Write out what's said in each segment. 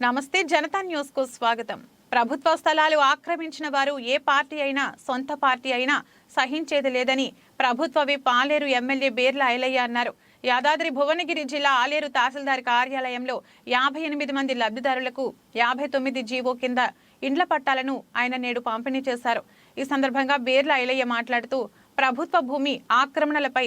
నమస్తే జనతా న్యూస్కు స్వాగతం. ప్రభుత్వ స్థలాలు ఆక్రమించిన వారు ఏ పార్టీ అయినా సొంత పార్టీ అయినా సహించేది లేదని ప్రభుత్వ విప్ ఆలేరు ఎమ్మెల్యే బేర్ల ఐలయ్య అన్నారు. యాదాద్రి భువనగిరి జిల్లా ఆలేరు తహసీల్దార్ కార్యాలయంలో యాభై ఎనిమిది మంది లబ్ధిదారులకు యాభై తొమ్మిది జీవో కింద ఇండ్ల పట్టాలను ఆయన నేడు పంపిణీ చేశారు. ఈ సందర్భంగా బేర్ల ఐలయ్య మాట్లాడుతూ ప్రభుత్వ భూమి ఆక్రమణలపై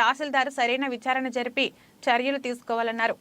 తహసీల్దార్ సరైన విచారణ జరిపి చర్యలు తీసుకోవాలన్నారు.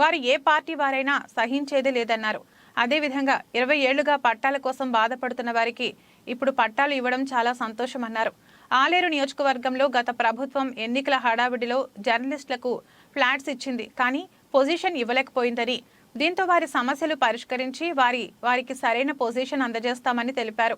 వారు ఏ పార్టీ వారైనా సహించేదే లేదన్నారు. అదేవిధంగా ఇరవై ఏళ్ళుగా పట్టాల కోసం బాధపడుతున్న వారికి ఇప్పుడు పట్టాలు ఇవ్వడం చాలా సంతోషమన్నారు. ఆలేరు నియోజకవర్గంలో గత ప్రభుత్వం ఎన్నికల హడావిడిలో జర్నలిస్టులకు ఫ్లాట్స్ ఇచ్చింది. కానీ పొజిషన్ ఇవ్వలేకపోయిందని దీంతో వారి సమస్యలు పరిష్కరించి వారి వారికి సరైన పొజిషన్ అందజేస్తామని తెలిపారు.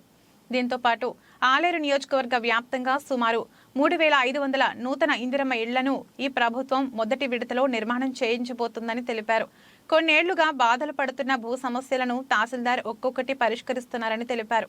దీంతో పాటు ఆలేరు నియోజకవర్గ వ్యాప్తంగా సుమారు మూడు వేల ఐదు వందల నూతన ఇందిరమ్మ ఇళ్ళను ఈ ప్రభుత్వం మొదటి విడతలో నిర్మాణం చేయించబోతుందని తెలిపారు. కొన్నేళ్ళుగా బాధలు పడుతున్న భూ సమస్యలను తహసీల్దార్ ఒక్కొక్కటి పరిష్కరిస్తున్నారని తెలిపారు.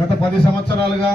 గత పది సంవత్సరాలుగా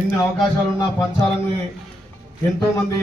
ఎన్ని అవకాశాలున్నా పంచాలని ఎంతో మంది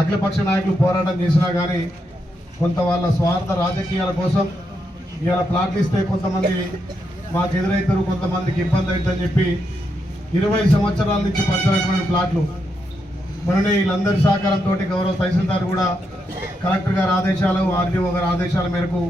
అఖిలపక్ష నాయకులు పోరాటం చేసినా కానీ కొంత వాళ్ళ స్వార్థ రాజకీయాల కోసం ఇవాళ ప్లాట్లు ఇస్తే కొంతమంది మాకు ఎదురవుతారు కొంతమందికి ఇబ్బంది అవుతుందని చెప్పి ఇరవై సంవత్సరాల నుంచి పంచినటువంటి ప్లాట్లు. మననే వీళ్ళందరి సహకారంతో గౌరవ తహసీల్దార్ కూడా కలెక్టర్ గారి ఆదేశాలు ఆర్డీఓ గారి ఆదేశాల మేరకు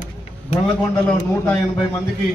గొల్లకొండలో నూట ఎనభై మందికి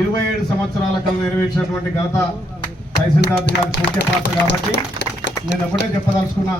ఇరవై ఏడు సంవత్సరాల కలు నెరవేర్చినటువంటి ఘనత తహసీల్దార్ గారి ముఖ్య పాత్ర కాబట్టి నేను ఒకటే చెప్పదలుచుకున్నా.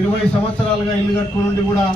ఇరవై సంవత్సరాలుగా ఇల్లు కట్టుకుని ఉండి కూడా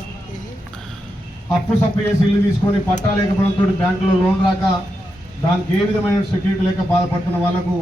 అప్పు సప్పు చేసి ఇల్లు తీసుకొని పట్టా లేకపోవడంతో బ్యాంకులో లోన్ రాక దానికి ఏ విధమైన సెక్యూరిటీ లేక బాధపడుతున్న వాళ్ళకు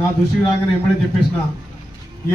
నా దృష్టికి రాగానే ఎమ్మడే చెప్పేసిన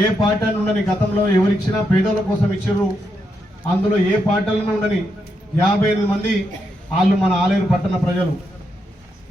ఏ పార్టీ అని ఉండని గతంలో ఎవరిచ్చినా పేదోళ్ళ కోసం ఇచ్చారు. అందులో ఏ పార్టీలను ఉండని యాభై ఎనిమిది మంది వాళ్ళు మన ఆలేరు పట్టణ ప్రజలు.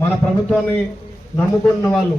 మన ప్రభుత్వాన్ని నమ్ముకున్న వాళ్ళు.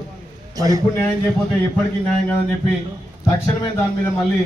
మరి ఇప్పుడు న్యాయం చేయకపోతే ఎప్పటికీ న్యాయం కాదని చెప్పి తక్షణమే దాని మీద మళ్ళీ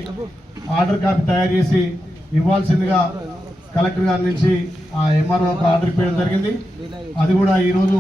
ఆర్డర్ కాపీ తయారు చేసి ఇవ్వాల్సిందిగా కలెక్టర్ గారి నుంచి ఆ ఎంఆర్ఓకి ఆర్డర్ ఇవ్వడం జరిగింది. అది కూడా ఈరోజు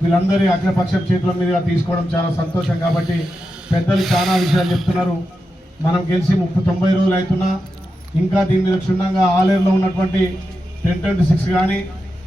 వీళ్ళందరి అగ్రపక్షం చేతుల మీదుగా తీసుకోవడం చాలా సంతోషం కాబట్టి పెద్దలు చాలా విషయాలు చెప్తున్నారు. మనం గెలిచి ముప్పై తొంభై రోజులు అవుతున్నా ఇంకా దీని మీద క్షుణ్ణంగా ఆలేరులో ఉన్నటువంటి టెన్ ట్వంటీ సిక్స్ కానీ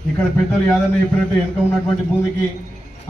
ఇక్కడ పెద్దలు యాదన్న చెప్పినట్టు వెనుక ఉన్నటువంటి భూమికి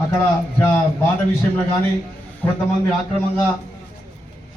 అక్కడ జా- బాట విషయంలో కానీ కొంతమంది ఆక్రమంగా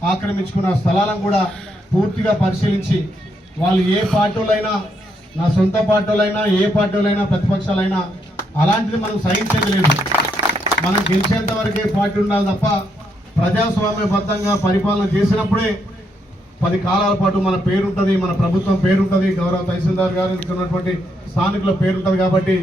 ఆక్రమించుకున్న స్థలాలను కూడా పూర్తిగా పరిశీలించి వాళ్ళు ఏ పార్టీలైనా నా సొంత పార్టీలైనా ఏ పార్టీలైనా ప్రతిపక్షాలైనా అలాంటిది మనం సహించేది లేదు. మనం గెలిచేంత వరకే పార్టీ ఉండాలి తప్ప ప్రజాస్వామ్యబద్ధంగా పరిపాలన చేసినప్పుడే పది కాలాల పాటు మన పేరుంటుంది మన ప్రభుత్వం పేరుంటుంది. గౌరవ తహసీల్దార్ గారు ఇక్కడ ఉన్నటువంటి స్థానికుల పేరుంటుంది కాబట్టి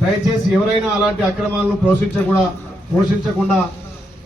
దయచేసి ఎవరైనా అలాంటి అక్రమాలను పోషించకుండా పోషించకుండా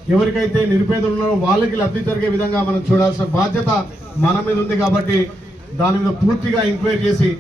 ఎవరికైతే నిరుపేదలు ఉన్నారో వాళ్ళకి లబ్ధి జరిగే విధంగా మనం చూడాల్సిన బాధ్యత మన మీద ఉంది కాబట్టి దాని మీద పూర్తిగా ఎంక్వైరీ చేసి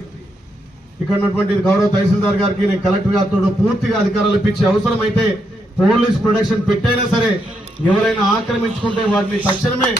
ఇక్కడ ఉన్నటువంటి గౌరవ తహసీల్దార్ గారికి నేను కలెక్టర్ గారితో పూర్తిగా అధికారాలు ఇప్పించి అవసరమైతే పోలీస్ ప్రొటెక్షన్ పెట్టైనా సరే ఎవరైనా ఆక్రమించుకుంటే వాటిని తక్షణమే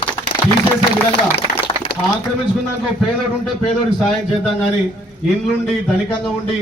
తీసేసే విధంగా ఆక్రమించుకున్నాక పేదోడు ఉంటే పేదోడికి సాయం చేద్దాం కానీ ఇండ్లుండి ధనికంగా ఉండి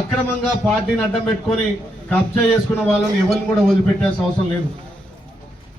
అక్రమంగా పార్టీని అడ్డం పెట్టుకొని కబ్జా చేసుకున్న వాళ్ళని ఎవరిని కూడా వదిలిపెట్టాల్సిన అవసరం లేదు.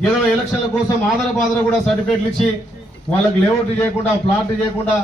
ఏదో ఎలక్షన్ల కోసం ఆధార బాధలు కూడా సర్టిఫికేట్లు ఇచ్చి వాళ్ళకి లేఅవుట్ చేయకుండా ప్లాట్ చేయకుండా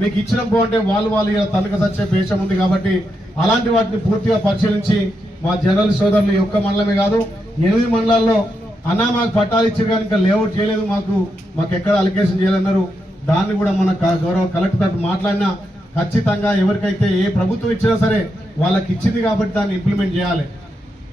మీకు ఇచ్చిన పో అంటే వాళ్ళు వాళ్ళు ఇలా తనక సచ్చే పేషం ఉంది కాబట్టి అలాంటి వాటిని పూర్తిగా పరిశీలించి మా జనరల్ సోదరులు యొక్క మండలమే కాదు ఎనిమిది మండలాల్లో అన్నా మాకు పట్టాలు ఇచ్చారు కానీ ఇంకా లేఅవుట్ చేయలేదు మాకు మాకు ఎక్కడ అలికేషన్ చేయాలన్నారు దాన్ని కూడా మన గౌరవ కలెక్టర్ మాట్లాడినా ఖచ్చితంగా ఎవరికైతే ఏ ప్రభుత్వం ఇచ్చినా సరే వాళ్ళకి ఇచ్చింది కాబట్టి దాన్ని ఇంప్లిమెంట్ చేయాలి.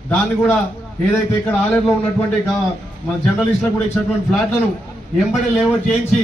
దాన్ని కూడా ఏదైతే ఇక్కడ ఆలేరులో ఉన్నటువంటి మన జర్నలిస్టులకు కూడా ఇచ్చినటువంటి ఫ్లాట్లను ఎంబడి లేఅవుట్ చేయించి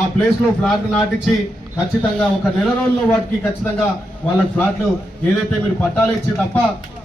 ఆ ప్లేస్లో ఫ్లాట్ నాటించి ఖచ్చితంగా ఒక నెల రోజుల్లో వాటికి ఖచ్చితంగా వాళ్ళ ఫ్లాట్లు ఏదైతే మీరు పట్టాలు ఇచ్చి తప్ప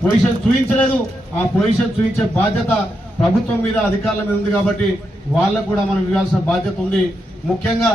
పొజిషన్ చూపించలేదు ఆ పొజిషన్ చూపించే బాధ్యత ప్రభుత్వం మీద అధికారుల మీద ఉంది కాబట్టి వాళ్ళకు కూడా మనం ఇవ్వాల్సిన బాధ్యత ఉంది. ముఖ్యంగా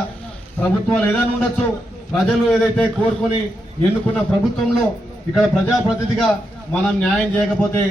ప్రభుత్వాలు ఏదైనా ఉండొచ్చు. ప్రజలు ఏదైతే కోరుకొని ఎన్నుకున్న ప్రభుత్వంలో ఇక్కడ ప్రజాప్రతినిధిగా మనం న్యాయం చేయకపోతే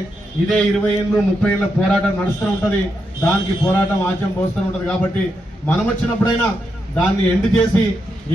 ఇదే ఇరవై ఏళ్ళు ముప్పై ఏళ్ళ పోరాటం నడుస్తూ ఉంటుంది. దానికి పోరాటం ఆచం పోస్తూ ఉంటుంది కాబట్టి మనం వచ్చినప్పుడైనా దాన్ని ఎండ్ చేసి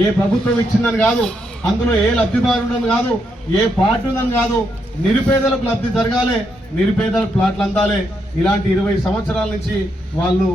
ఏ ప్రభుత్వం ఇచ్చిందని కాదు అందులో ఏ లబ్ధిదారు ఉందని కాదు ఏ పార్టీ ఉందని కాదు నిరుపేదలకు లబ్ధి జరగాలి నిరుపేదలకు ప్లాట్లు అందాలి. ఇలాంటి ఇరవై సంవత్సరాల నుంచి వాళ్ళు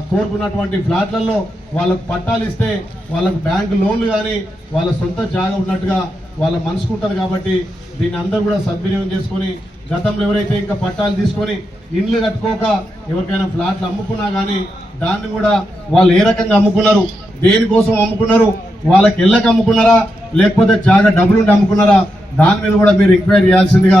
కోరుకున్నటువంటి ఫ్లాట్లలో వాళ్ళకు పట్టాలు ఇస్తే వాళ్ళకు బ్యాంకు లోన్లు కానీ వాళ్ళ సొంత జాగా ఉన్నట్టుగా వాళ్ళ మనసుకు ఉంటుంది కాబట్టి దీన్ని అందరూ కూడా సద్వినియోగం చేసుకొని గతంలో ఎవరైతే ఇంకా పట్టాలు తీసుకొని ఇండ్లు కట్టుకోక ఎవరికైనా ఫ్లాట్లు అమ్ముకున్నా కానీ దాన్ని కూడా వాళ్ళు ఏ రకంగా అమ్ముకున్నారు? దేనికోసం అమ్ముకున్నారు? వాళ్ళకి ఇళ్ళకి అమ్ముకున్నారా? లేకపోతే జాగా డబ్బులుండి అమ్ముకున్నారా? దాని మీద కూడా మీరు ఎంక్వైరీ చేయాల్సిందిగా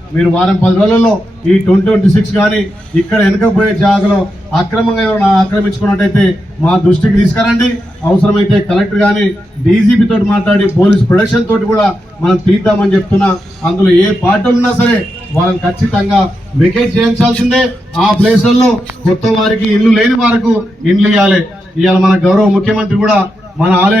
మీరు వారం పది రోజులలో ఈ ట్వంటీ ట్వంటీ సిక్స్ కానీ ఇక్కడ వెనకపోయే జాగలో అక్రమంగా ఎవరైనా ఆక్రమించుకున్నట్టయితే మా దృష్టికి తీసుకురండి. అవసరమైతే కలెక్టర్ కానీ డీజీపీ తోటి మాట్లాడి పోలీస్ ప్రొడక్షన్ తోటి కూడా మనం తీద్దామని చెప్తున్నా. అందులో ఏ పార్టీలు ఉన్నా సరే వాళ్ళని ఖచ్చితంగా వెకేట్ చేయించాల్సిందే. ఆ ప్లేసుల్లో కొత్త వారికి ఇల్లు లేని వారికి ఇండ్లు ఇవ్వాలి ఇవాళ మన గౌరవ ముఖ్యమంత్రి కూడా మన ఆలయ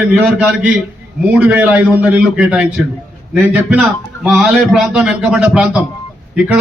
నియోజకవర్గానికి మూడు వేల ఐదు వందల ఇల్లు కేటాయించిండు. నేను చెప్పిన మా ఆలయ ప్రాంతం వెనుకబడ్డ ప్రాంతం. ఇక్కడ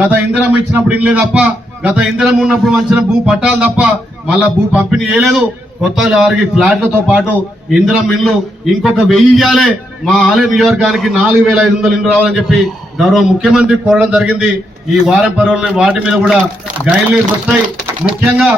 గత ఇంధనం ఇచ్చినప్పుడు ఇల్లే తప్ప గత ఇంధనం ఉన్నప్పుడు మంచిన భూ పట్టాలు తప్ప మళ్ళా భూ పంపిణీ చేయలేదు. కొత్త వారికి ఫ్లాట్లతో పాటు ఇంధనం ఇల్లు ఇంకొక వెయ్యి ఇయ్యాలే. మా ఆలయ నియోజకవర్గానికి నాలుగు వేల ఐదు వందల ఇల్లు రావాలని చెప్పి గౌరవ ముఖ్యమంత్రి కోరడం జరిగింది. ఈ వారం పరువులని వాటి మీద కూడా గైడ్ లైన్స్ వస్తాయి. ముఖ్యంగా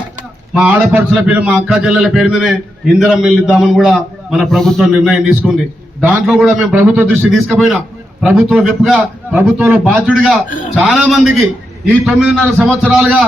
మా ఆడపడుచుల పేరు మా అక్క చెల్లెల పేరు మీదనే ఇందిరం వెళ్ళిద్దామని ఇద్దామని కూడా మన ప్రభుత్వం నిర్ణయం తీసుకుంది. దాంట్లో కూడా మేము ప్రభుత్వ దృష్టి తీసుకుపోయినా ప్రభుత్వ విప్గా ప్రభుత్వంలో బాధ్యుడిగా చాలా మందికి ఈ తొమ్మిదిన్నర సంవత్సరాలుగా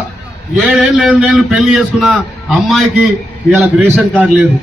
ఏడేళ్ళు ఎనిమిదేళ్ళు పెళ్ళి చేసుకున్న అమ్మాయికి ఇవాళ రేషన్ కార్డు లేదు.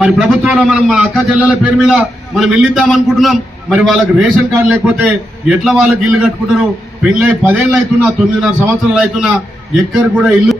మరి ప్రభుత్వంలో మనం మన అక్క చెల్లెల పేరు మీద మనం వెళ్ళిద్దాం అనుకుంటున్నాం. మరి వాళ్ళకి రేషన్ కార్డు లేకపోతే ఎట్లా వాళ్ళకి ఇల్లు కట్టుకుంటారు? పెళ్ళై పదేళ్ళు అవుతున్నా తొమ్మిదిన్నర సంవత్సరాలు అవుతున్నా ఎక్కడ కూడా ఇల్లు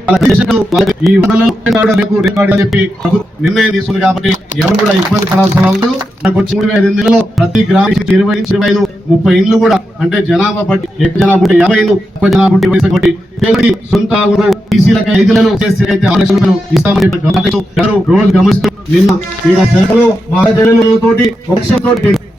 ఈ ఊళ్ళలో అని చెప్పి నిర్ణయం తీసుకుంది కాబట్టి ఎవరు కూడా ఇబ్బంది పడాల్సిన వాళ్ళు నాకు వచ్చి మూడు వేల ఎనిమిదిలో ప్రతి గ్రామానికి ఇరవై నుంచి ఇరవై ఐదు ముప్పై ఇండ్లు కూడా అంటే జనాభా బట్టి ఎక్కువ జనాభా ఉంటే యాభై ఇండ్లు తక్కువ జనాభా ఉంటే వయసు బట్టి పేదడి సొంత ఊరు ఐదులలో అయితే ఆరు ఇస్తామని చెప్పి గమనిస్తూ రోజు గమనిస్తూ నిన్న ఈ సెలవులు మా ఒక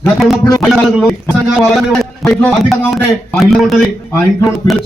గతంలో తోటి ఉంటే ఆ ఇల్లు ఉంటది ఆ ఇంట్లో పిల్లలు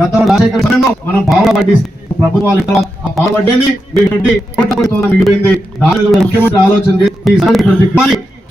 గతంలో రాజశేఖర సమయంలో మనం భావన పట్టిస్తే ప్రభుత్వాలు ఇక్కడ ఆ భావన పడ్డేది మీకు పెట్టి కొట్టబడుతున్న మిగిలిపోయింది. దాని కూడా ముఖ్యమంత్రి ఆలోచన చేసి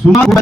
సుమారు కూడా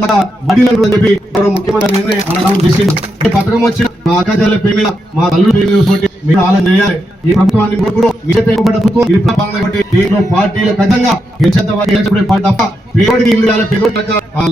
అని చెప్పి గౌరవ ముఖ్యమంత్రి అనడం చేసింది ఈ పథకం వచ్చిన మా అక్క పేమిన పేరు మా తల్లి పేరు మీద మీరు ఆలోచన చేయాలి. ఈ ప్రభుత్వాన్ని కోరుకురు ఇవ్వబడ్డ ప్రభుత్వం ఇది కాబట్టి దీంట్లో పార్టీల ఖచ్చితంగా గెలిచేంత వారికి గెలిచబడే పార్టీ తప్ప పేరుడికి ఇల్లు ఇవ్వాలి పేరు మన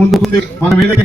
ముందుకుంది. మనం ఏదైతే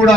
కూడా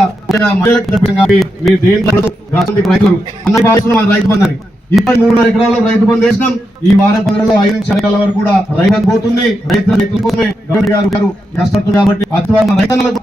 మహిళలకు కాబట్టి మీరు దేంట్లో రాష్ట్రానికి రైతులు. అందరూ మన రైతు బంధని. ఇప్పటి మూడున్నర ఎకరాల్లో రైతు బంధు వేసినాం. ఈ వారం పదలలో ఐదు నుంచి ఎకరాల వరకు కూడా రైతు పోతుంది. రైతుల రైతుల కోసమే గవర్నర్ గారు గారు కష్టపడుతుంది కాబట్టి అతివారం రైతులకు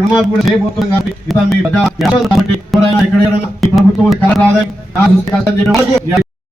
రుణమాఫీ కూడా చేయబోతున్నాం కాబట్టి ఇదంతా మీ కాబట్టి ఎవరైనా ఈ ప్రభుత్వం రాదని